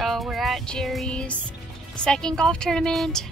So we're at Jerry's second golf tournament.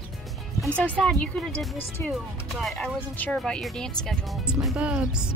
I'm so sad you could have did this too, but I wasn't sure about your dance schedule. It's my bubs.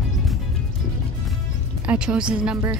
I chose his number,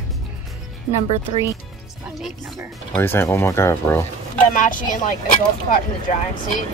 number three. It's my fave number. Why are you saying, oh my god, bro? I'm actually in like a golf cart in the driving seat.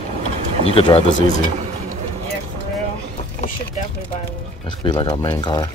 You could drive this easy. Yeah, for real. You should definitely buy one. This could be like our main car.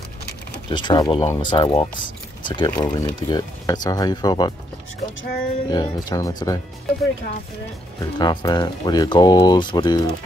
Just travel along the sidewalks to get where we need to get. Right, so how you feel about Go tournament. yeah this tournament today? Feel pretty confident. Pretty confident. What are your goals? What do you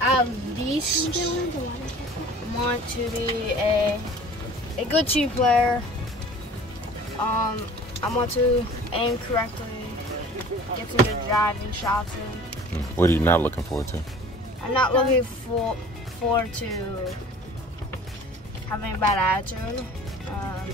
At least want to be a a good team player. Um, I want to aim correctly, get some good driving shots in. what are you not looking forward to? I'm not looking for forward to having a bad attitude, um,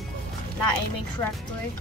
not aiming correctly.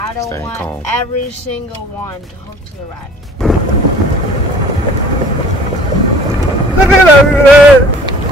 I don't Staying want calm. every single one to hook to the right.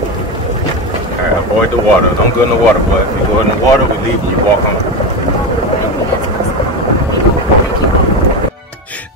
Alright, avoid the water. Don't go in the water, boy. If you go in the water, we leave and you walk on.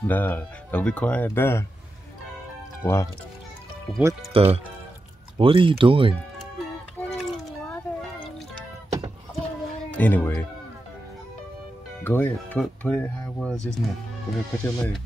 Nah, don't be quiet now. Wow. What the? What are you doing? Anyway, go ahead. Put put it how it was just now. Go ahead, put your leg.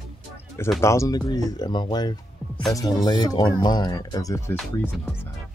It's a thousand degrees, and my wife has her leg on mine as if it's freezing outside.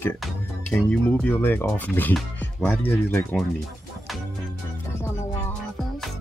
Get, can you move your leg off me? Why do you have your leg on me?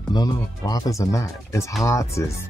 No, no, Waffles are not. It's hot, sis.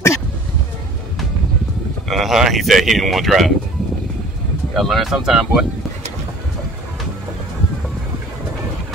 uh huh. He said he didn't want to drive. Gotta learn sometime, boy.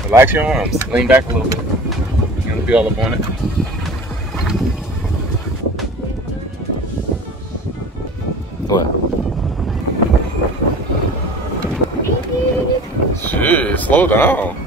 Relax your arms. Lean back a little bit. Don't be all up on it. What? Shit, slow down.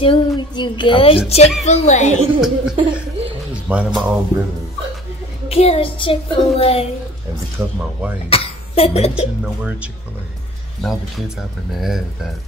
Turn you good Chick Fil A. I'm just minding my own business. good Chick Fil A. And because my wife mentioned the word Chick fil A, now the kids have in their head that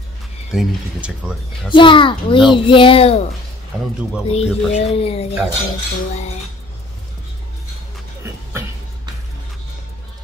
they need to get Chick fil A. Yeah, we do. I don't do well We with do peer pressure. need to get Chick Fil A.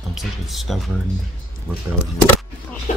I'm such a stubborn, rebellious,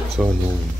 so annoying.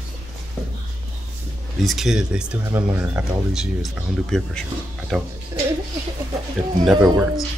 These kids, they still haven't learned after all these years. I don't do peer pressure. I don't. It never works.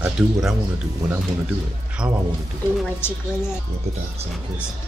I do what I want to do when I want to do it, how I want to do it. We want Chick Fil A. We're at the doctor's office.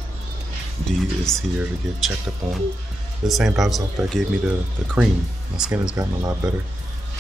Dee is here to get checked up on. The same doctor's office that gave me the, the cream. My skin has gotten a lot better.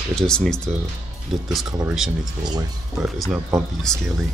It just needs to, the discoloration needs to go away. But it's not bumpy, scaly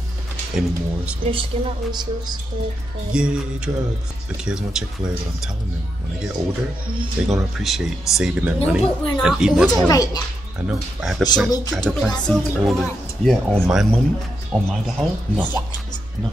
anymore. So. Your skin always feels good. Yay, drugs. The kids want Chick fil A, but I'm telling them, when they get older, they're going to appreciate saving their No, money but we're not and eating at home. right. I know. I had to plant, I had to plant seeds early. Yeah, on my money? On my dollar? No. Yes. No.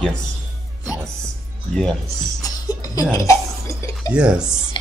Yes. Yes. Yes. Yes. Yes. Yes.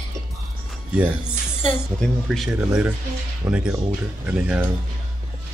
Yes. But they will appreciate it later when they get older and they have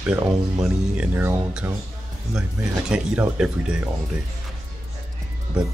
their own money in their own account. I'm like, man, I can't eat out every day, all day. But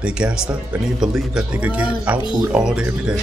they gassed up and they believe that they could get out food all day, every day.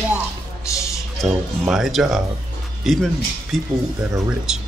So my job, even people that are rich,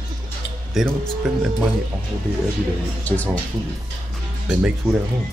they don't spend their money all day, every day just on food. They make food at home.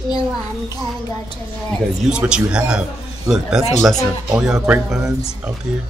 You know? I'm gonna go to the. You gotta use what you have. Look, that's a lesson. All y'all grapevines out there,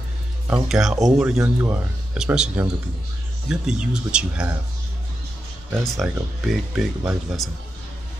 I don't care how old or young you are, especially younger people, you have to use what you have. That's like a big, big life lesson.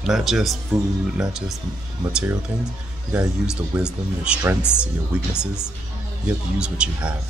Not just food, not just material things. You gotta use the wisdom, your strengths, your weaknesses. You have to use what you have.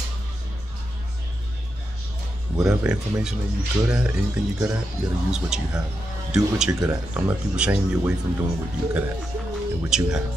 Whatever information that you're good at, anything you're good at, you gotta use what you have. Do what you're good at. Don't let people shame you away from doing what you're good at and what you have.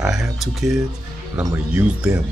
I have two kids, and I'm gonna use them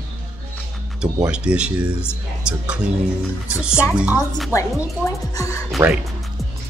to wash dishes, to clean, to That's sweep. all you want me for? Right.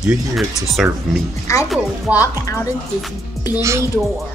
You're here to serve me. I will walk out of this beanie door.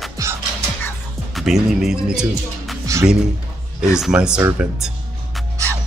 Beanie needs me too. Beanie is my servant.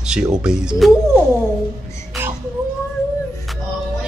She obeys me. No.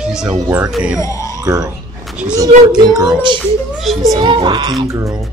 She's a working girl. She's a working girl. She's a working girl,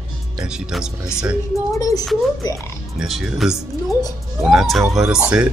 and she does what I say. Not a show that. Yes, she is. No. When I tell her to sit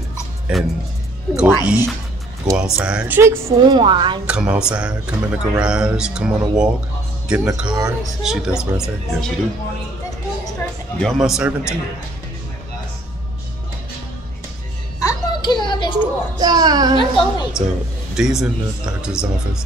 and go Why? eat, go outside, Trick one. come outside, come in the garage, come on a walk, get in the car, she does what I say. Yes, she do. Y'all my servant too. I'm knocking on this door. I'm going. So Dee's in the doctor's office,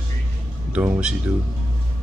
doing what she do,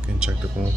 getting checked up on.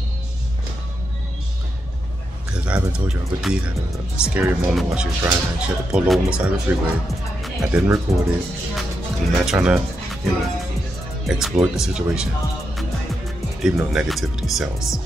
I haven't told y'all, but Dee had a, a scary moment while she was driving. She had to pull over on the side of the freeway. I didn't record it. I'm not trying to, you know, exploit the situation. Even though negativity sells,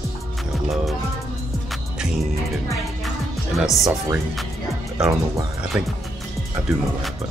you know, love, pain, and and us suffering. I don't know why. I think I do know why, but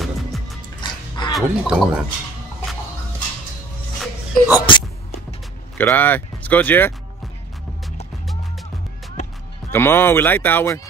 whatever. What are you doing? Good eye. Let's go, Jer. Come on, we like that one.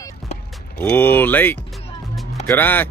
Ooh, late. Good eye.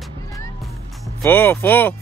Full, full.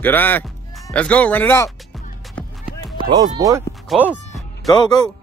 Good eye. Let's go, run it out. Close, boy. Close. Go, go.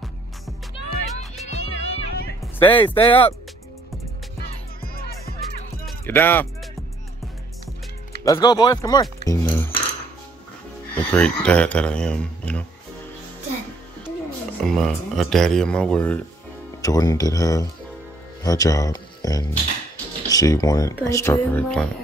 Stay, stay up. Get down. Let's go, boys. Come on. being the, the great dad that I am, you know. I'm a, a daddy of my word. Jordan did her her job, and she wanted a strawberry plant.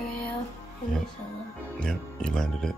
Yep, you landed it.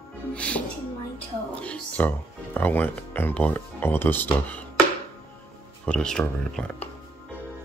my toes. So I went and bought all this stuff for the strawberry plant.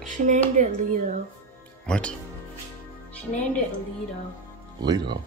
She named it Lido. What? She named it Lido. Lido.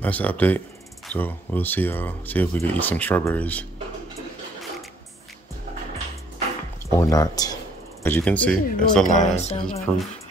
That's the update. So we'll see. Uh, see if we can eat some strawberries or not. As you can see, is it's really alive. kinda This is proof.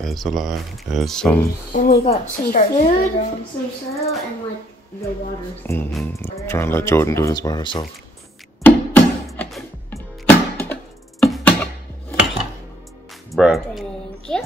It's alive. There's some. And we got some food, some soil, and like the water. hmm Trying to let Jordan do this by herself. Bruh. Thank you.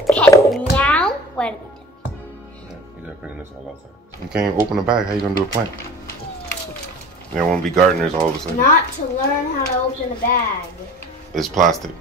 Okay, now what do we do? You gotta bring this all outside. You can't open the bag. How you gonna do a plant? There won't be gardeners all of a sudden. Not to learn how to open a bag. It's plastic.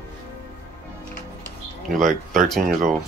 You're like 13 years old.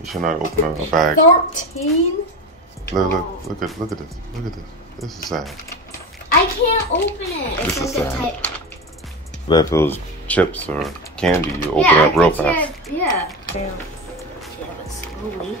You should not open a, a bag. 13? Look, look, look at, look at this. Look at this. This is sad. I can't open it. This It's is sad. type. But if it was chips or candy, you open yeah, up real fast. Yeah. Yeah, but slowly.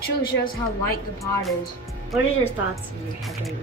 Truly shows how light the pot is. What are your thoughts in your head right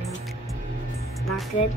now? Not good?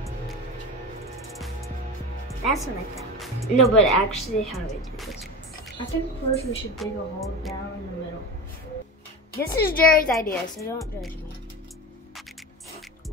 That's what I thought. No, but actually, how do we do this? I think first we should dig a hole down in the middle. This is Jerry's idea, so don't judge me.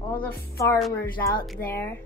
All the farmers out there,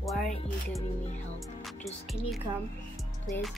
why aren't you giving me help? Just can you come, please?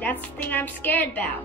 That's the thing I'm scared about.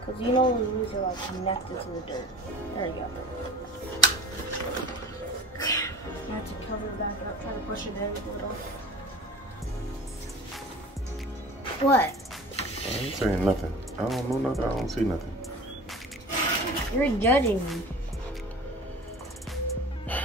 Because you know the leaves are like connected to the dirt. There you go. Cover it back up, try to push it in a little. What? I ain't saying nothing. I don't know nothing. I don't see nothing. You're judging me.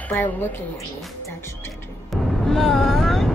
By looking at me, that's judging. Mom? Mom?